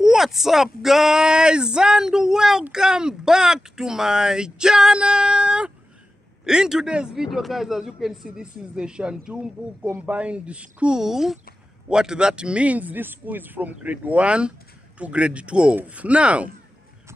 What's up guys and welcome back to my channel. In today's video guys as you can see this is the Shantumbu Combined School. What that means this school is from grade 1 to grade 12. Now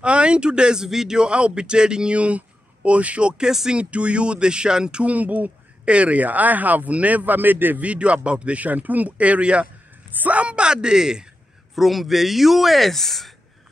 uh, in today's video I'll be telling you or showcasing to you the Shantumbu area. I have never made a video about the Shantumbu area. Somebody from the US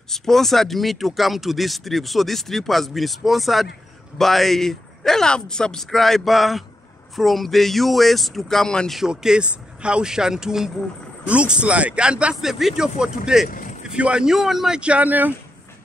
sponsored me to come to this trip. So this trip has been sponsored by a loved subscriber from the US to come and showcase how Shantumbu looks like. And that's the video for today. If you are new on my channel,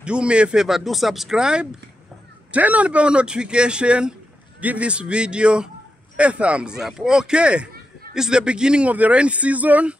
do me a favor, do subscribe, turn on bell notification, give this video a thumbs up. Okay, it's the beginning of the rain season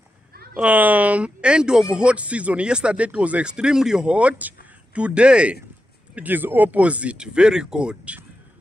um end of hot season. Yesterday it was extremely hot. Today it is opposite. Very cold.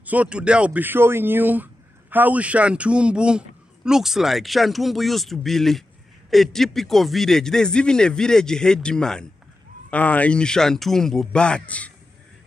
So today i'll be showing you how shantumbu looks like. Shantumbu used to be a typical village. There's even a village headman uh, in shantumbu but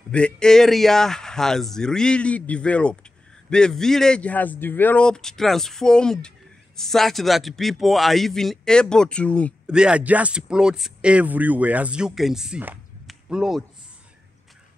the area has really developed. The village has developed transformed such that people are even able to there are just plots everywhere. As you can see plots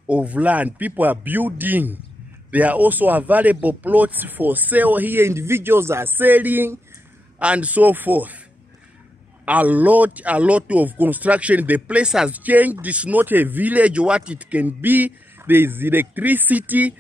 of land. People are building. There are also available plots for sale. Here individuals are selling and so forth. A lot a lot of construction. The place has changed. It's not a village. What it can be there is electricity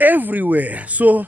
everywhere. So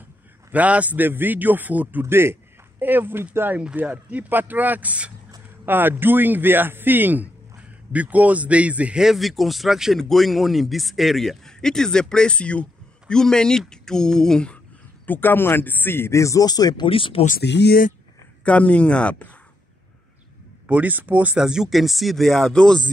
that's the video for today every time there are tipper trucks uh, doing their thing because there is heavy construction going on in this area. It is a place you you may need to to come and see. There's also a police post here coming up. Police post, as you can see, there are those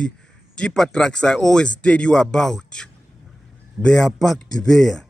tipper trucks I always tell you about. They are parked there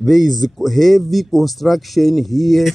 there is heavy construction here.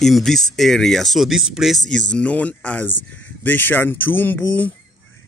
In this area. So this place is known as the shantumbu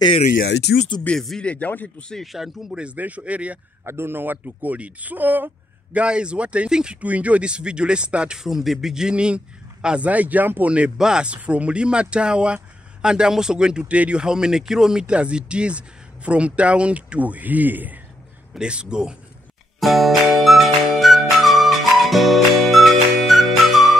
area. It used to be a village. I wanted to say shantumbu residential area. I don't know what to call it. So guys what i think to enjoy this video let's start from the beginning. As i jump on a bus from lima tower and i'm also going to tell you how many kilometers it is from town to here. Let's go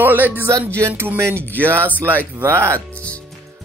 so, ladies and gentlemen, just like that,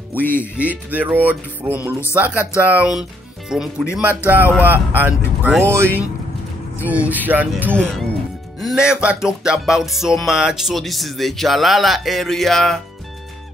we hit the road from Lusaka town, from Kulima Tower, and going to Shantumbu. Never talked about so much, so this is the Chalala area,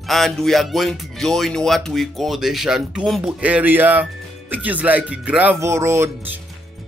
and we are going to join what we call the Shantumbu area, which is like a gravel road.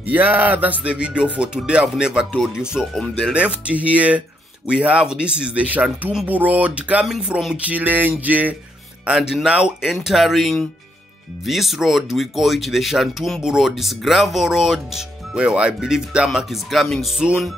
Yeah, that's the video for today. I've never told you. So, on the left here, we have this is the Shantumbu Road coming from Chilenje and now entering this road. We call it the Shantumbu Road. It's gravel road. Well, I believe Tamak is coming soon.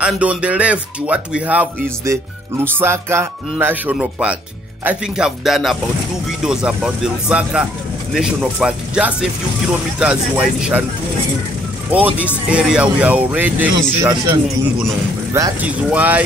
And on the left, what we have is the Lusaka National Park. I think I've done about two videos about the Lusaka National Park. Just a few kilometers you are in Shantumbu all this area we are already in Shantumbu. That is why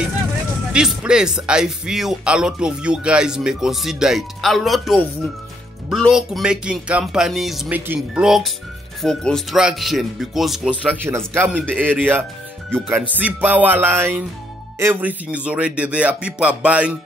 this place I feel a lot of you guys may consider it. A lot of block making companies making blocks for construction because construction has come in the area. You can see power line, everything is already there. People are buying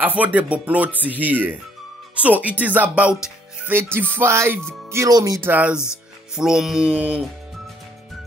affordable plots here. So it is about 35 kilometers from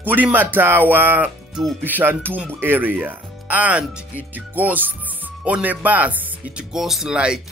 Kulima Tower to Shantumbu area. and it costs on a bus it costs like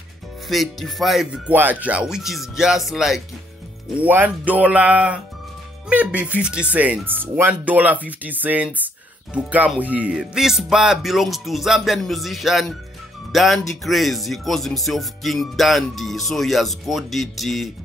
35 kwacha which is just like one dollar maybe 50 cents one dollar 50 cents to come here this bar belongs to zambian musician Dandy Krazy he calls himself king dandy so he has called it uh,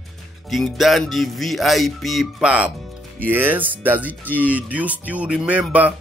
king dandy vip pub. Yes does it uh, do you still remember?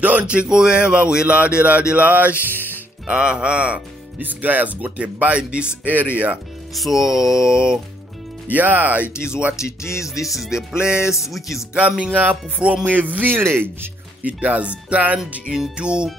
Don't check over we la de la de lash uh-huh this guy has got a bar in this area. So yeah it is what it is. This is the place which is coming up from a village. It has turned into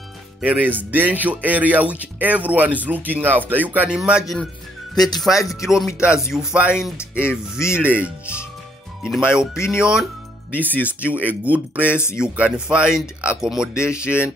a residential area which everyone is looking after. You can imagine 35 kilometers you find a village. In my opinion this is still a good place. You can find accommodation.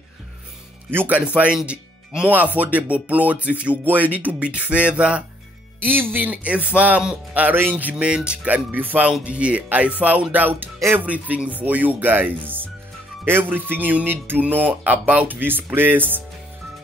You can find more affordable plots if you go a little bit further. Even a farm arrangement can be found here. I found out everything for you guys. Everything you need to know about this place.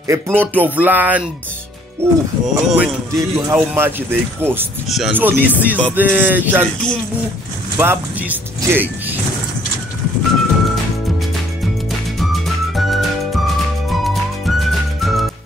A plot of land Ooh, i'm going to tell you how much they cost so this is the shantumbu baptist church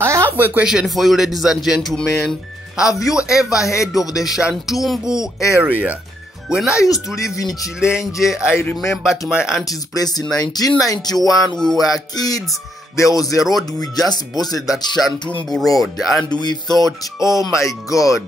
I have a question for you, ladies and gentlemen. Have you ever heard of the Shantumbu area? When I used to live in Chilenje, I remember at my auntie's place in 1991, we were kids. There was a road we just boasted that Shantumbu Road, and we thought, oh my god,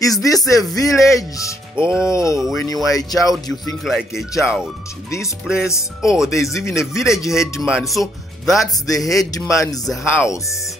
is this a village? Oh, when you are a child, you think like a child. This place, oh, there's even a village headman. So that's the headman's house.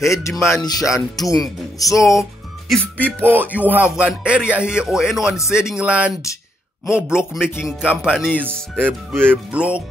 Headman Shantumbu. So if people, you have an area here or anyone selling land, more block making companies, a, uh, block,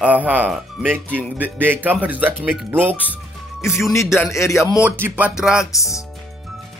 uh-huh, making, the, the companies that make blocks, if you need an area, more tipper trucks,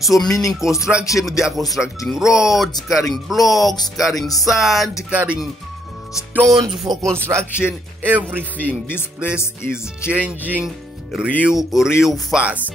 so meaning construction, they are constructing roads, carrying blocks, carrying sand, carrying stones for construction, everything. This place is changing real, real fast.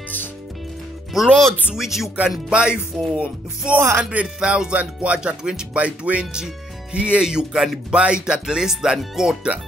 Plots which you can buy for 400,000 kwacha 20 by 20, here you can buy it at less than quarter.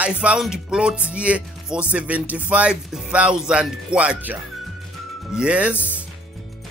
I found plots here for 75,000 kwacha. Yes,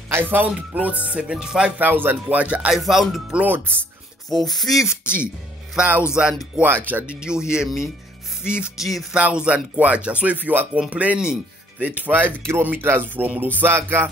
I found plots 75,000 kwacha. I found plots for 50,000 kwacha. Did you hear me? 50,000 kwacha. So if you are complaining 35 kilometers from Lusaka,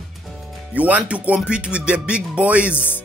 you want to compete with the big boys,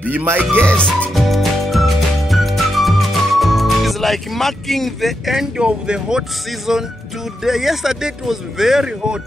be my guest. Like marking the end of the hot season today. Yesterday it was very hot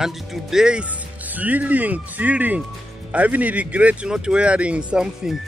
and today is chilling, chilling. I even regret not wearing something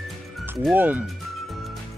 warm.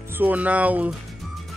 So now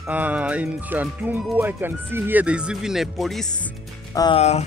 uh, in Shantumbu, I can see here there's even a police, uh,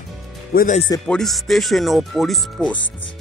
whether it's a police station or police post,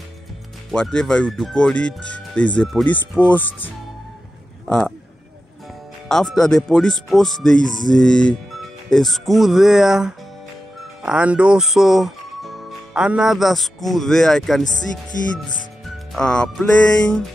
whatever you do call it, there's a police post. Uh, after the police post, there is a, a school there and also another school there. I can see kids uh, playing.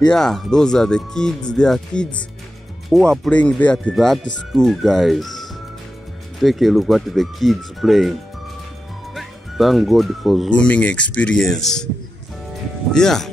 Yeah, those are the kids. They are kids who are playing there at that school, guys. Take a look at the kids playing. Thank God for zooming experience. Yeah.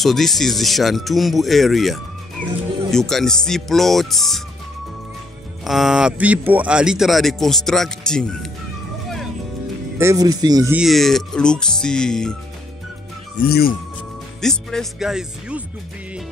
So this is the Shantumbu area. You can see plots. Uh, people are literally constructing. Everything here looks uh, new. This place, guys, used to be.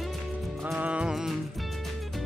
Um,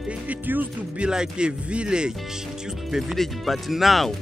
it, used to be like a village. It used to be a village, but now,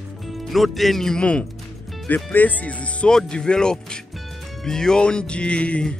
not anymore. The place is so developed beyond the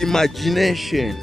imagination.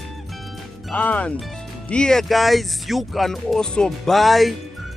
And here, guys, you can also buy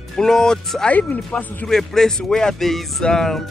plots. I even passed through a place where there is um,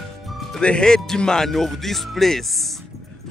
the headman of this place.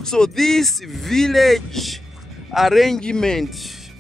So this village arrangement,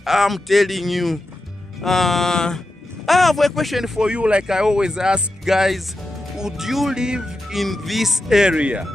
I'm telling you, uh, I have a question for you, like I always ask guys. Would you live in this area?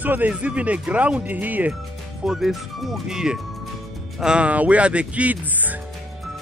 So there's even a ground here for the school here, uh, where the kids,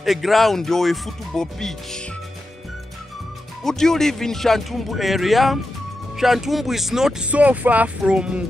a ground or a football pitch. Would you live in Shantumbu area? Shantumbu is not so far from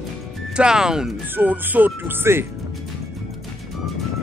town, so so to say.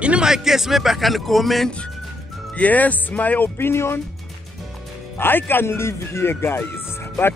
In my case, maybe I can comment. Yes, my opinion. I can live here, guys, but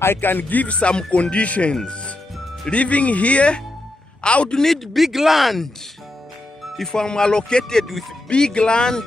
I can give some conditions. Living here, I would need big land. If I'm allocated with big land,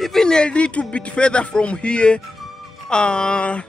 even a little bit further from here, uh,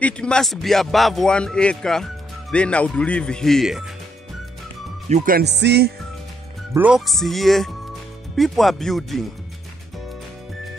it must be above one acre, then I would live here. You can see blocks here, people are building.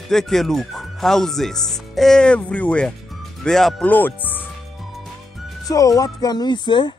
Take a look, houses everywhere. There are plots. So what can we say?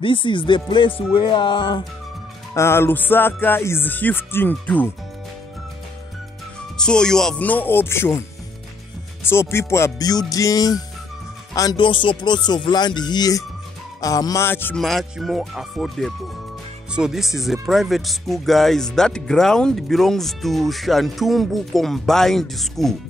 This is the place where uh, Lusaka is shifting to. So you have no option. So people are building and also plots of land here are much much more affordable. So this is a private school guys. That ground belongs to Shantumbu Combined School.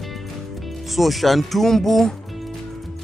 So Shantumbu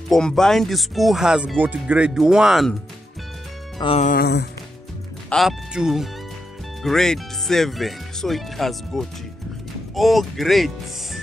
Combined School has got grade 1 uh, up to grade 7. So it has got all grades.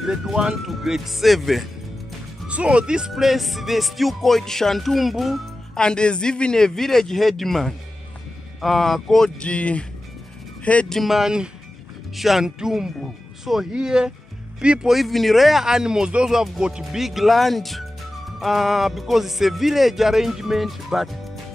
Grade 1 to grade 7. So this place they still call it Shantumbu and there's even a village headman uh, called the Headman Shantumbu. So here, people, even rare animals, those who have got big land, uh, because it's a village arrangement, but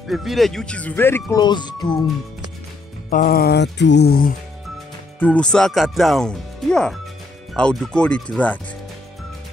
the village which is very close to uh, to to Lusaka town. Yeah, I would call it that.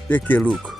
Take a look.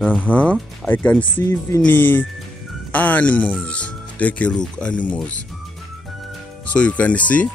Uh huh. I can see even animals. Take a look, animals. So you can see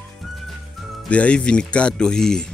there are even cattle here,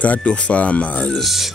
cattle farmers.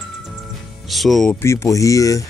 So people here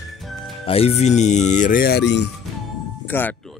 are even rearing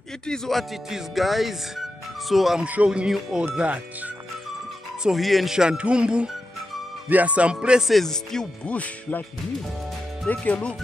It is what it is, guys. So I'm showing you all that. So here in Shantumbu, there are some places still bush like here. Take a look.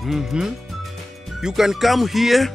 Mm-hmm. You can come here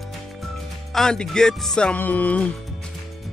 and get some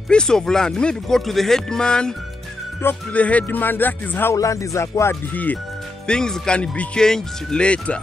piece of land. Maybe go to the headman, talk to the headman. That is how land is acquired here. Things can be changed later.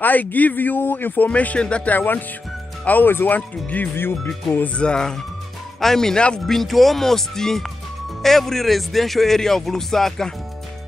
I give you information that I want, I always want to give you because, uh, I mean, I've been to almost every residential area of Lusaka.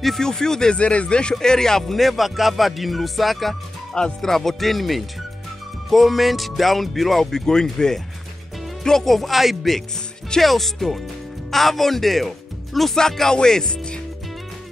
If you feel there's a residential area I've never covered in Lusaka as Traveltainment, comment down below. I'll be going there. Talk of Ibex, Chelston, Avondale, Lusaka West.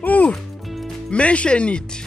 Ooh, mention it.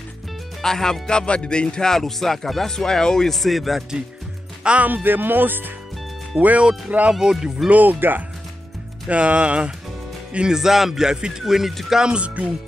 I have covered the entire Lusaka. That's why I always say that I'm the most well-traveled vlogger uh, in Zambia. If it, when it comes to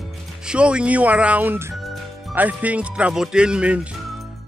showing you around, I think Traveltainment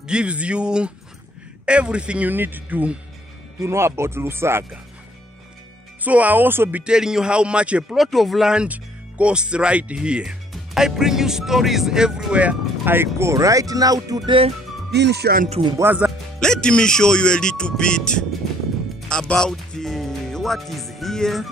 gives you everything you need to, to know about Lusaka. So I'll also be telling you how much a plot of land costs right here. I bring you stories everywhere I go. Right now today in Shantumbu. Let me show you a little bit about uh, what is here.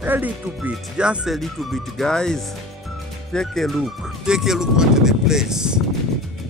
A little bit, just a little bit guys. Take a look. Take a look at the place.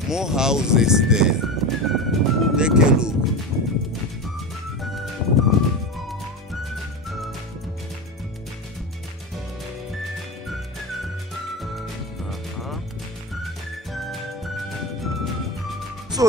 More houses there. Take a look.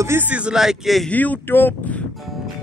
So this is like a hilltop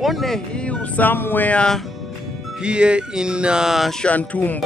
on a hill somewhere here in uh, Shantumbu.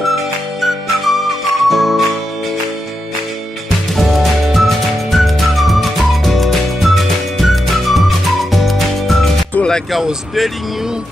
So like I was telling you,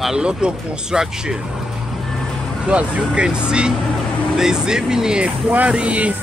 a lot of construction. So as you can see, there's even a quarry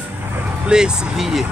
place here.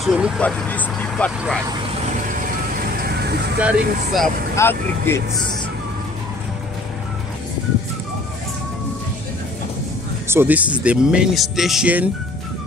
So look at this tipper truck. Carrying some aggregates. So this is the main station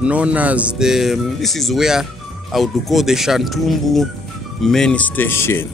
known as the this is where I would call the Shantumbu main station.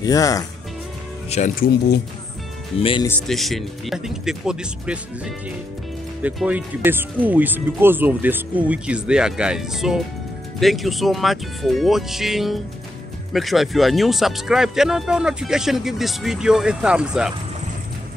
Yeah, Shantumbu main station. I think they call this place they call it the school is because of the school which is there guys. So thank you so much for watching. Make sure if you are new, subscribe, turn on bell notification, give this video a thumbs up.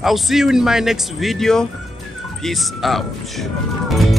I'll see you in my next video. Peace out.